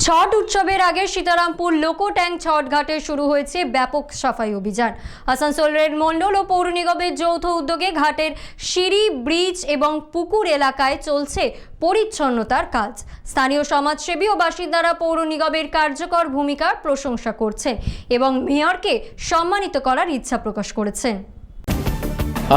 ছট উৎসবের আগে সীতারামপুর লোকো ট্যাঙ্ক ছট ঘাটে শুরু হয়েছে ব্যাপক সাফাই অভিযান। আসানসোল রেড মণ্ডল ও পৌর নিগমের যৌথ উদ্যোগে ঘাটের সিঁড়ি, ব্রিজ এবং পুকুর এলাকায় চলছে পরিচ্ছন্নতার কাজ। স্থানীয় সমাজসেবী ও বাসিন্দারা পৌর নিগমের কার্যকর ভূমিকার প্রশংসা করছেন এবং মেয়রকে সম্মানিত করার ইচ্ছা প্রকাশ করেছেন।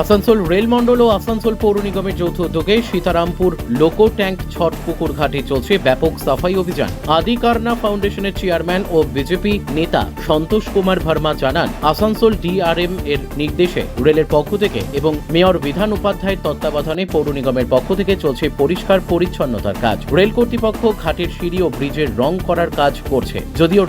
আসানসোল রেলমন্ডল ও আসানসোল পৌর নিগমের যৌথ উদ্যোগে সীতারামপুর লোকো ট্যাঙ্ক ছট পুকুর ঘাটে চলছে ব্যাপক সাফাই অভিযান। আদি কারনা ফাউন্ডেশনের চেয়ারম্যান ও বিজেপি নেতা সন্তোষ কুমার ভার্মা জানান, আসানসোল ডিআরএম এর নির্দেশে রেলের পক্ষ থেকে এবং মেয়র বিধান উপাধ্যায়ের তত্ত্বাবধানে পৌর নিগমের পক্ষ থেকে চলছে পরিষ্কার পরিচ্ছন্নতার কাজ। রেল কর্তৃপক্ষ ঘাটের সিঁড়ি ও ব্রিজের রং করার কাজ করছে। যদিও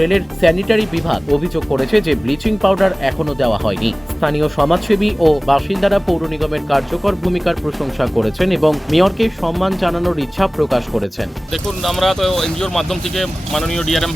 রেলের স্যানিটারি বিভাগ অভিযোগ করেছে যে ব্লিচিং পাউডার এখনও দেওয়া হয়নি। স্থানীয় সমাজসেবী ও বাসিন্দারা পৌর নিগমের কার্যকর ভূমিকার প্রশংসা করেছেন এবং মেয়রকে সম্মান জানানোর ইচ্ছা প্রকাশ করেছেন। দেখুন, আমরা তো এনজিওর মাধ্যম থেকে মাননীয় ডিআরএম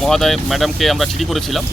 মহাদয় ম্যাডামকে আমরা চিঠি করেছিলাম।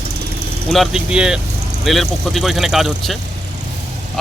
উনার দিক দিয়ে রেলের পক্ষ থেকেও এখানে কাজ হচ্ছে।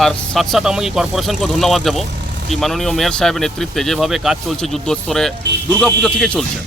আর সাথ সাথ আমি কর্পোরেশনকেও ধন্যবাদ দেবো কি মাননীয় মেয়র সাহেবের নেতৃত্বে যেভাবে কাজ চলছে যুদ্ধস্তরে, দুর্গাপুজো থেকে চলছে।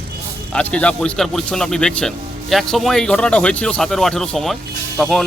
আজকে যা পরিষ্কার পরিচ্ছন্ন আপনি দেখছেন এক সময় এই ঘটনাটা হয়েছিল সতেরো আঠেরো সময়। তখন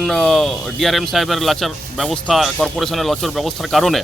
ডিআরএম সাহেবের লাচার ব্যবস্থা, কর্পোরেশনের লচর ব্যবস্থার কারণে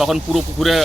তখন পুরো পুকুরে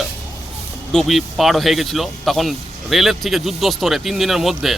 ডুবি পাড় হয়ে গেছিল। তখন রেলের থেকে যুদ্ধস্তরে তিন দিনের মধ্যে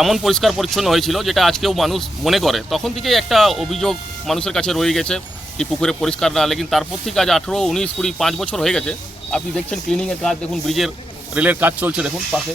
এমন পরিষ্কার পরিচ্ছন্ন হয়েছিল যেটা আজকেও মানুষ মনে করে। তখন থেকে একটা অভিযোগ মানুষের কাছে রয়ে গেছে কি পুকুরে পরিষ্কার না, লেকিন তারপর থেকে আজ আঠেরো, উনিশ, কুড়ি, পাঁচ বছর হয়ে গেছে। আপনি দেখছেন ক্লিনিংয়ের কাজ, দেখুন ব্রিজের রেলের কাজ চলছে, দেখুন পাশে।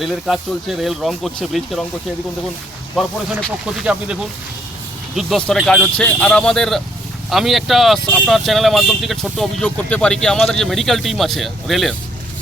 রেলের কাজ চলছে, রেল রং করছে, ব্রিজকে রং করছে, এদিকে দেখুন, কর্পোরেশনের পক্ষ থেকে আপনি দেখুন, যুদ্ধস্তরে কাজ হচ্ছে। আর আমাদের, আমি একটা আপনার চ্যানেলের মাধ্যম থেকে ছোট্ট অভিযোগ করতে পারি কি, আমাদের যে মেডিকেল টিম আছে রেলের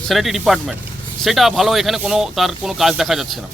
স্যানিটারি ডিপার্টমেন্ট সেটা ভালো এখানে কোনো, তার কোনো কাজ দেখা যাচ্ছে না।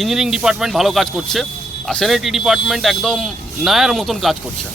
ইঞ্জিনিয়ারিং ডিপার্টমেন্ট ভালো কাজ করছে, আর স্যানিটারি ডিপার্টমেন্ট একদম নায়ার মতন কাজ করছে।